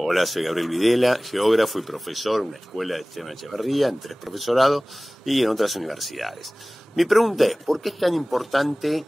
Hola, soy Gabriel Videla, geógrafo y profesor en una escuela de Esteban Echeverría, en tres profesorados y en otras universidades. Mi pregunta es, ¿por qué es tan importante,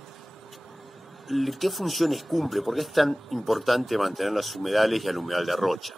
qué funciones cumple, por qué es tan importante mantener los humedales y el humedal de Rocha?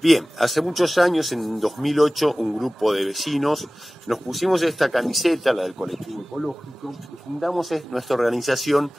Bien, hace muchos años, en 2008, un grupo de vecinos nos pusimos esta camiseta, la del colectivo ecológico, y fundamos nuestra organización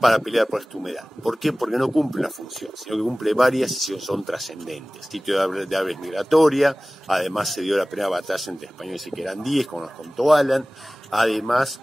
para pelear por esta humedad. ¿Por qué? Porque no cumple una función, sino que cumple varias y son trascendentes. Sitio de aves migratoria, además se dio la primera batalla entre españoles y querandíes, como nos contó Alan, Además,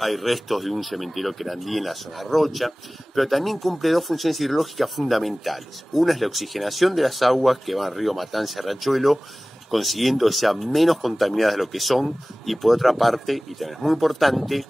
hay restos de un cementerio querandí en la zona rocha, pero también cumple dos funciones hidrológicas fundamentales. Una es la oxigenación de las aguas que van al río Matanza Rachuelo, consiguiendo que sean menos contaminadas de lo que son, y por otra parte, y también es muy importante,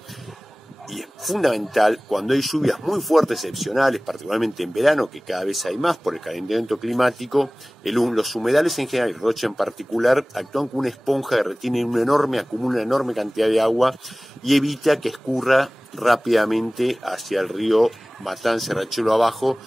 y es fundamental cuando hay lluvias muy fuertes, excepcionales, particularmente en verano, que cada vez hay más por el calentamiento climático, los humedales en general y Rocha en particular actúan como una esponja que retiene una enorme, acumula una enorme cantidad de agua y evita que escurra rápidamente hacia el río Matanza, Rachuelo abajo,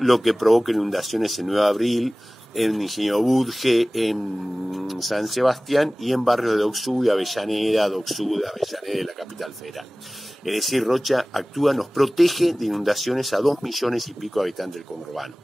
lo que provoca inundaciones en Nueva Abril, en Ingenio Budge, en San Sebastián y en barrios de Doxú y Avellaneda, Doxú, Avellaneda, la capital federal. Es decir, Rocha actúa, nos protege de inundaciones a dos millones y pico de habitantes del conurbano.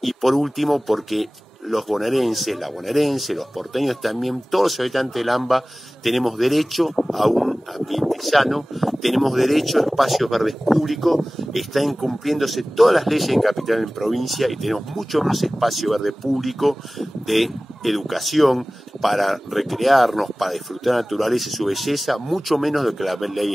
Y por último, porque los bonaerenses, la bonaerense, los porteños también, todos los habitantes del AMBA, tenemos derecho a un ambiente sano, tenemos derecho a espacios verdes públicos, están cumpliéndose todas las leyes en capital en provincia y tenemos mucho más espacio verde público de educación para recrearnos, para disfrutar la naturaleza y su belleza, mucho menos de lo que la ley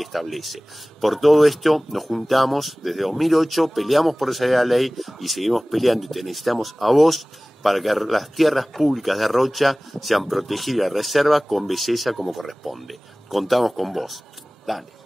establece. Por todo esto nos juntamos desde 2008, peleamos por esa ley y seguimos peleando y te necesitamos a vos para que las tierras públicas de Rocha sean protegidas y reservas con belleza como corresponde. Contamos con vos. Dale.